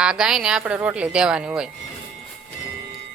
આ ગાયને આપણે રોટલી દેવાની હોય.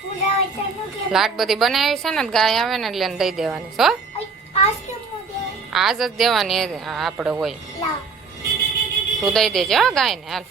નું લાટ બધી બનાવી છે ને, ગાય આવે ને એટલે દઈ દેવાની છો આજનું જ દેવાની આપણે હોય. તું દઈ દેજે, હો, ગાયને, હાલ.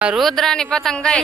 રુદ્રાની પતંગ ગાય.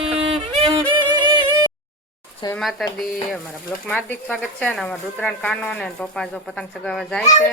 જય માતાજી, અમારા બ્લોકમાં હાર્દિક સ્વાગત છે ને, અમારા રુદ્રાન કાનો ને પપ્પા જો પતંગ ચગાવવા જાય છે.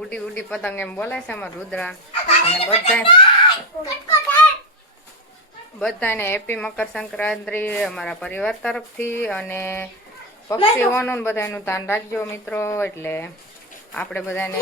ઉડી ઉડી પતંગ એમ બોલાય છે અમારા રુદ્રાન અને બધા બધાને હેપી મકર સંક્રાંતિ અમારા પરિવાર તરફથી અને પક્ષીઓનું બધાનું ધ્યાન રાખજો મિત્રો એટલે આપણે બધાને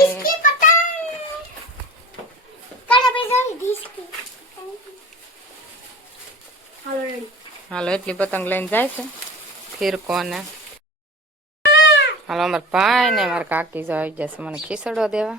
હાલો એટલી પતંગ લઈને જાય છે ફિરકો ને હાલો અમારા ભાઈ ને મારા કાકી જવા આવી જશે મને ખીસડો દેવા.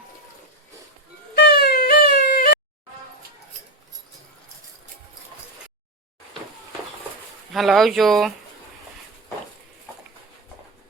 હાલો આવજો.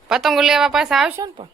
પતંગો લેવા પાસે આવશો ને પણ?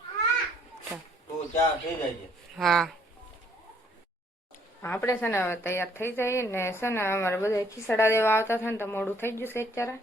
હા. આપણે છે ને હવે તૈયાર થઈ જઈએ ને છે ને અમારે બધા ખીસડા દેવા આવતા છે ને તો મોડું થઈ જશે અત્યારે.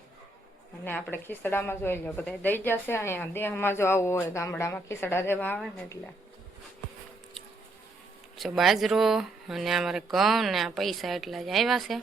અને આપણે ખીસડામાં જોઈ લો બધા દઈ જશે. અહીંયા દેહમાં જો આવવું હોય ગામડામાં ખીસડા દેવા આવે ને એટલે. જો બાજરો અને અમારે ઘઉં ને આ પૈસા એટલા જ આવ્યા છે.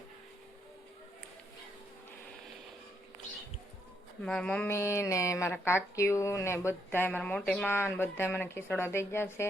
મારા મમ્મી ને મારા કાક્યું ને બધા મારા મોટેમાં ને બધા મને ખીસડો દઈ ગયા છે.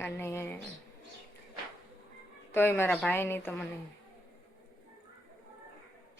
અને તોય મારા ભાઈની તો મને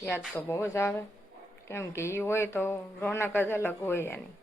યાદ તો બહુ જ આવે. કેમ કે એ હોય તો રોનક જ અલગ હોય એની.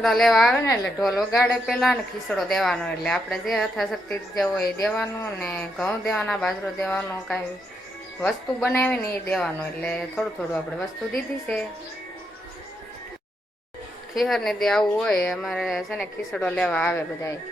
ખીસડો લેવા આવે ને એટલે ઢોલ વગાડે પેલા ને ખીસડો દેવાનો એટલે આપણે જે યથાશક્તિ જે હોય એ દેવાનું ને ઘઉં દેવાના, બાજરો દેવાનો, કાંઈ વસ્તુ બનાવીને એ દેવાનું એટલે થોડું થોડું આપણે વસ્તુ દીધી છે. ખીહરને દે આવું હોય અમારે છે ને ખીસડો લેવા આવે બધાય.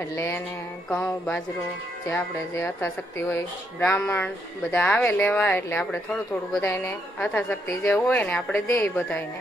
એટલે એને ઘઉં, બાજરો જે આપણે જે અથાશક્તિ હોય, બ્રાહ્મણ બધા આવે લેવા એટલે આપણે થોડું થોડું બધાને અથાશક્તિ જે હોય ને આપણે દઈએ બધાને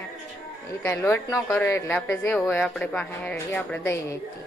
એ કાંઈ લોટ ન કરે એટલે આપણે જે હોય આપણે પાસે એ આપણે દઈએ એકથી.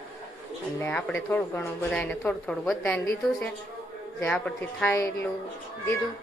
એટલે આપણે થોડું ઘણું બધાને થોડું થોડું બધાને દીધું છે. જે આપણથી થાય એટલું દીધું.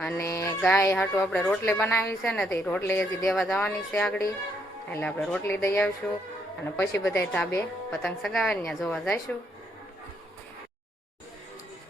અને ગાય હાટું આપણે રોટલી બનાવી છે ને તે રોટલી હજી દેવા જવાની છે આગળ. એટલે આપણે રોટલી દઈ આવીશું અને પછી બધા ધાબે પતંગ સગાવે ત્યાં જોવા જઈશું.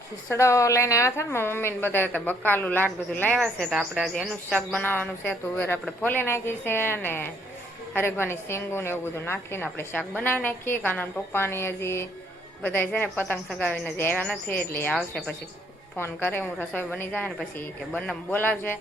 ખીસડો લઈને આવ્યા હતા ને મમ્મીને બધા હતા બકાલું લાડ બધું લાવ્યા છે તો આપણે આજે એનું શાક બનાવવાનું છે તો વેર આપણે ફોલી નાખી છે ને હરેકવાની શીંગું ને એવું બધું નાખીને આપણે શાક બનાવી નાખીએ. કારણ પપ્પાની હજી બધા છે ને પતંગ સગાવીને જે આવ્યા નથી, એટલે આવશે પછી ફોન કરે, હું રસોઈ બની જાય ને પછી કે બંને બોલાવશે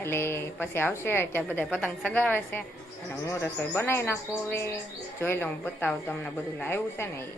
એટલે પછી આવશે, અત્યારે બધા પતંગ સગાવે છે. અને હું રસોઈ બનાવી નાખું હવે. જોઈ લઉં બતાવું તમને બધું લાવ્યું છે ને એ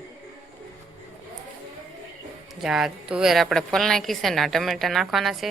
જા, તુવેર આપણે ફોલ નાખી છે ને ટમેટા નાખવાના છે.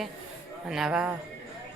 અને આવા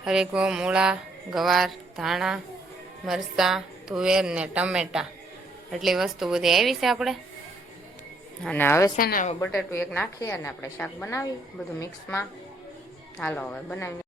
હરેકો મૂળા, ગવાર, ધાણા, મરચાં તુવેર ને ટમેટા એટલી વસ્તુ બધી આવી છે આપણે. અને હવે છે ને બટેટું એક નાખીએ અને આપણે શાક બનાવી બધું મિક્સમાં હાલો હવે બનાવી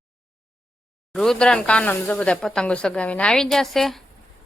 રુદ્રન કાનો ને જો બધા પતંગો સગાવીને આવી જશે.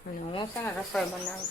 અને હું છે ને રસોઈ બનાવું.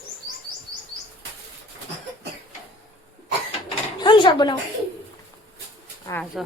શાક બનાવું? હા જો.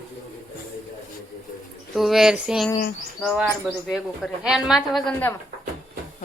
તુવેર સિંગ ગવાર બધું ભેગું કરી. હે માથે માથે વસંદામાં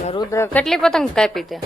રુદ્ર કેટલી પતંગ કાપી તે?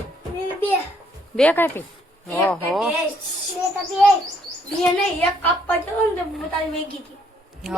બે. કાપી? ઓહો.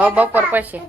બપોર પછી.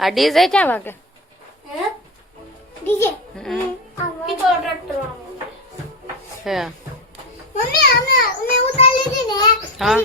આ ડીઝે ક્યાં વાગે? ડીજે? મમ્મી અમે અમે ઉતાર લીધી ને. હા.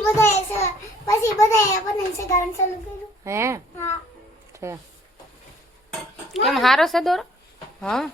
પછી પછી ચાલુ કર્યું. હે. કેમ હારો છે દોરો? હા?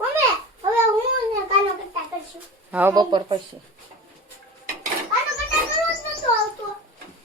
મમ્મી હવે હું ને કાનો કરતા કરશું? હા બપોર પછી. કાનો કરતા કરવો જ નતો આવતો.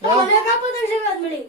મને કાપો તો જગત મળી.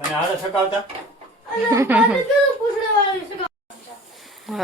અને હારે સકાવતા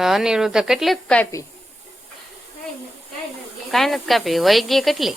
અનિરુદ્ધ કેટલી કાપી? કઈ કાંઈ નથી કાપી. વહી ગઈ કેટલી?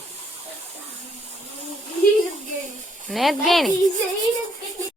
ને જ ગઈ.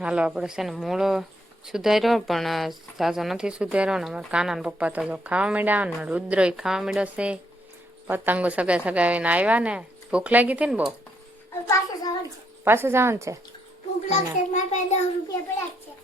હાલો આપણે છે ને મૂળો સુધાર્યો પણ સાસો નથી સુધાર્યો ને અમારા કાનાના પપ્પા તો જો ખાવા માંડ્યા ને રુદ્ર ખાવા માંડ્યો છે. પતંગો સગા સગાવીને આવ્યા ને. ભૂખ લાગી હતી ને બહુ? પાછો જવાનું છે.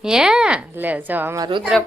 હે? લે જો રુદ્ર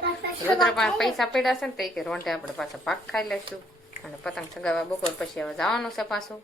રુદ્ર પાસે પૈસા પડ્યા છે ને તો કે રોંટે આપણે પાછા પાક ખાઈ લઈશું. અને પતંગ સગાવા બપોર પછી હવે જવાનું છે પાછું.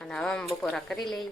અને હવે બપોરા કરી લઈ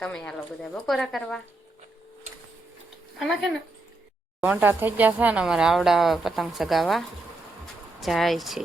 તમે હાલો બધા બપોરા કરવા. રોંટા થઈ ગયા છે ને અમારે આવડા પતંગ ચગાવવા જાય છે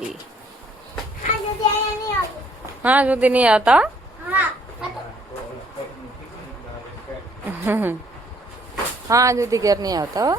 હા સુધી નહીં આવતા હો. હા પતો. હા સુધી ઘેર નહીં આવતા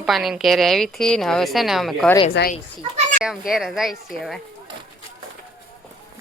મારા ઘેરે આવી હતી ને હવે છે ને અમે ઘરે જઈએ છીએ. અમે ઘેરે જઈએ છીએ હવે?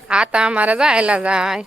આ તો અમારે જાયેલા જાય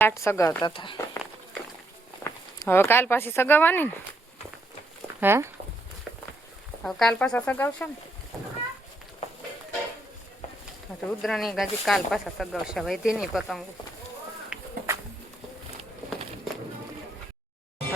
આઠ સગાવતા હતા. હવે કાલ પાછી સગાવવાની ને? હે? હવે કાલ પાછા સગાવશે ને? રુદ્રની ગાજી કાલ પાછા સગાવશે વૈધીની પતંગો.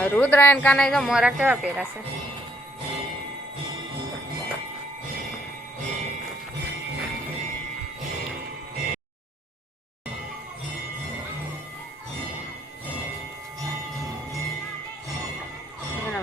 રુદ્રાયણ કાના જો મોરા કેવા પહેરાશે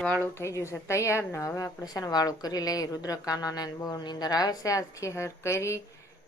વાળું થઈ ગયું છે તૈયાર ને હવે આપણે છે ને વાળું કરી લઈએ. રુદ્ર કાનોને બહુ નીંદર આવે છે આજથી હર કરી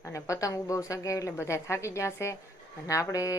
અને પતંગ બહુ સગાવી એટલે બધા થાકી ગયા છે. અને આપણે